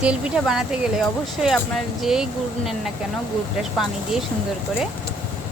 তেল পিঠা বানাতে গেলে অবশ্যই আপনার যেই গুড় নেন না কেন, গুড়টা পানি দিয়ে সুন্দর করে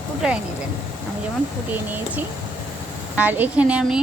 ফুটাই নেবেন। আমি যেমন ফুটিয়ে নিয়েছি। আর এখানে আমি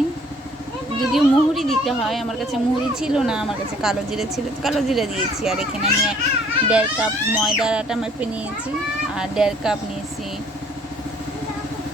যদিও মুহুরি দিতে হয়, আমার কাছে মুহুরি ছিল না, আমার কাছে কালো জিরে ছিল, কালো জিরে দিয়েছি। আর এখানে আমি দেড় কাপ ময়দার আটা মেপে নিয়েছি আর দেড় কাপ নিয়েছি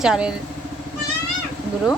চালের গুঁড়ো,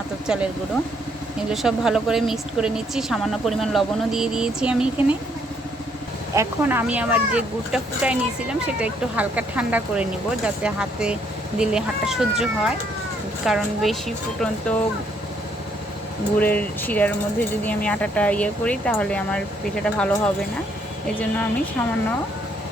আতপ চালের গুঁড়ো। এগুলো সব ভালো করে মিক্সড করে নিচ্ছি, সামান্য পরিমাণ লবণও দিয়ে দিয়েছি আমি এখানে। এখন আমি আমার যে গুড়টা ফুটায় নিয়েছিলাম, সেটা একটু হালকা ঠান্ডা করে নিব, যাতে হাতে দিলে হাতটা সহ্য হয়। কারণ বেশি ফুটন্ত গুড়ের শিরার মধ্যে যদি আমি আটাটা ইয়ে করি, তাহলে আমার পিঠাটা ভালো হবে না। এই জন্য আমি সামান্য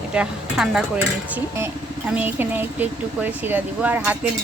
এটা ঠান্ডা করে নিচ্ছি। আমি এখানে একটু একটু করে শিরা দিব, আর হাতের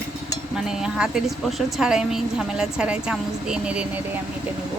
মানে হাতের স্পর্শ ছাড়াই আমি ঝামেলা ছাড়াই চামচ দিয়ে নেড়ে নেড়ে আমি এটা নেব।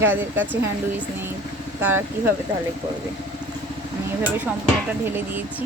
যাদের কাছে হ্যান্ড উইচ নেই তারা কীভাবে তাহলে করবে? আমি এভাবে সম্পূর্ণটা ঢেলে দিয়েছি।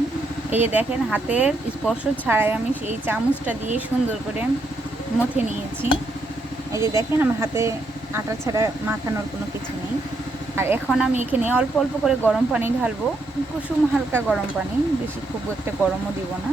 এই যে দেখেন, হাতের স্পর্শ ছাড়াই আমি এই চামচটা দিয়ে সুন্দর করে মথে নিয়েছি। এই যে দেখেন, আমার হাতে আটা ছাড়া মাখানোর কোনো কিছু নেই। আর এখন আমি এখানে অল্প অল্প করে গরম পানি ঢালবো। কুসুম হালকা গরম পানি, বেশি খুব একটা গরমও দিব না।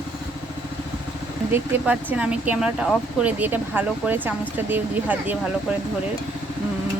দেখতে পাচ্ছেন, আমি ক্যামেরাটা অফ করে দিয়ে এটা ভালো করে চামচটা দিয়ে দুই হাত দিয়ে ভালো করে ধরে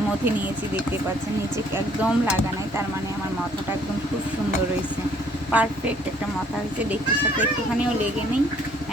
মথে নিয়েছি দেখতে পাচ্ছেন, নিচে একদম লাগা নাই, তার মানে আমার মাথাটা একদম খুব সুন্দর হয়েছে। পারফেক্ট একটা মাথা হয়েছে ডেকটির সাথে একটুখানিও লেগে নেই,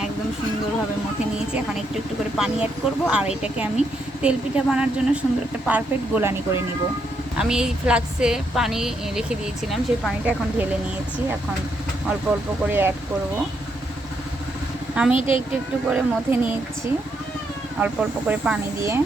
একদম সুন্দরভাবে মথে নিয়েছি। এখন একটু একটু করে পানি অ্যাড করব, আর এটাকে আমি তেল পিঠা বানার জন্য সুন্দর একটা পারফেক্ট গোলানি করে নিব। আমি এই ফ্লাক্সে পানি রেখে দিয়েছিলাম, সেই পানিটা এখন ঢেলে নিয়েছি। এখন অল্প অল্প করে অ্যাড করব। আমি এটা একটু একটু করে মথে নিয়েছি, অল্প অল্প করে পানি দিয়ে।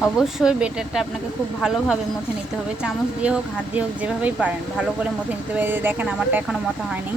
অবশ্যই বেটারটা আপনাকে খুব ভালোভাবে মথে নিতে হবে। চামচ দিয়ে হোক, হাত দিয়ে হোক, যেভাবেই পারেন, ভালো করে মথে নিতে হবে। দেখেন, আমারটা এখনও মথা হয়নি।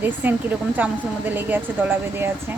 দেখছেন কীরকম চামচের মধ্যে লেগে আছে, দলা বেঁধে আছে।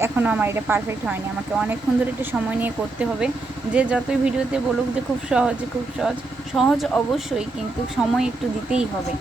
এখনও আমার এটা পারফেক্ট হয়নি। আমাকে অনেকক্ষণ ধরে একটু সময় নিয়ে করতে হবে। যে যতই ভিডিওতে বলুক যে খুব সহজ খুব সহজ সহজ অবশ্যই, কিন্তু সময় একটু দিতেই হবে।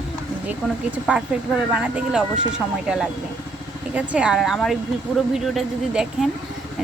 যে কোনো কিছু পারফেক্টভাবে বানাতে গেলে অবশ্যই সময়টা লাগবে। ঠিক আছে? আর আমার পুরো ভিডিওটা যদি দেখেন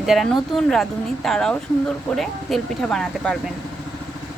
যারা নতুন রাঁধুনি, তারাও সুন্দর করে তেল পিঠা বানাতে পারবেন।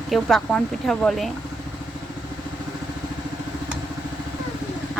কেউ পাকওয়ান পিঠা বলে।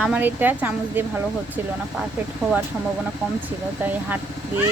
আমার এটা চামচ দিয়ে ভালো হচ্ছিল না পারফেক্ট হওয়ার সম্ভাবনা কম ছিল, তাই হাত দিয়ে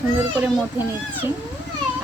সুন্দর করে মথে নিচ্ছি।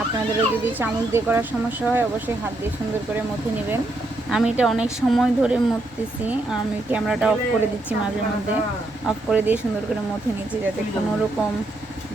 আপনাদেরও যদি চামচ দিয়ে করার সমস্যা হয়, অবশ্যই হাত দিয়ে সুন্দর করে মথে নেবেন। আমি এটা অনেক সময় ধরে মরতেছি আমি ক্যামেরাটা অফ করে দিচ্ছি মাঝে মধ্যে। অফ করে দিয়ে সুন্দর করে মথে নিচ্ছি যাতে কোনো রকম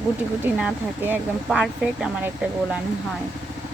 গুটি গুটি না থাকে, একদম পারফেক্ট আমার একটা গোলানি হয়।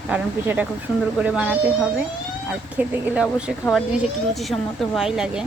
কারণ পিঠাটা খুব সুন্দর করে বানাতে হবে। আর খেতে গেলে অবশ্যই খাবার জিনিস একটু রুচিসম্মত হওয়াই লাগে।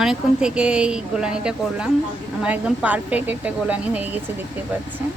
অনেকক্ষণ থেকে এই গোলানিটা করলাম। আমার একদম পারফেক্ট একটা গোলানি হয়ে গেছে দেখতে পাচ্ছেন।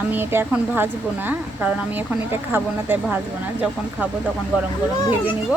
আমি এটা এখন ভাজবো না, কারণ আমি এখন এটা খাব না, তাই ভাজবো না। যখন খাব তখন গরম গরম ভেজে নিব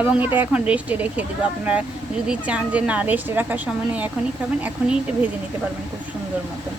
এবং এটা এখন রেস্টে রেখে দিব। আপনারা যদি চান যে না রেস্টে রাখার সময় নেই, এখনই খাবেন, এখনই এটা ভেজে নিতে পারবেন খুব সুন্দর মতন।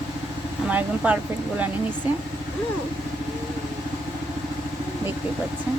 আমার একদম পারফেক্ট গোলানি হয়েছে দেখতে পাচ্ছেন।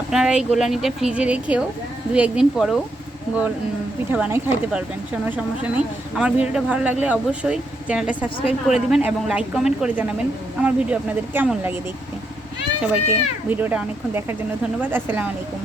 আপনারা এই গোলানিটা ফ্রিজে রেখেও দু একদিন পরেও গোল পিঠা বানাই খাইতে পারবেন, কোনো সমস্যা নেই। আমার ভিডিওটা ভালো লাগলে অবশ্যই চ্যানেলটা সাবস্ক্রাইব করে দিবেন এবং লাইক কমেন্ট করে জানাবেন আমার ভিডিও আপনাদের কেমন লাগে দেখতে। সবাইকে ভিডিওটা অনেকক্ষণ দেখার জন্য ধন্যবাদ। আসসালামু আলাইকুম।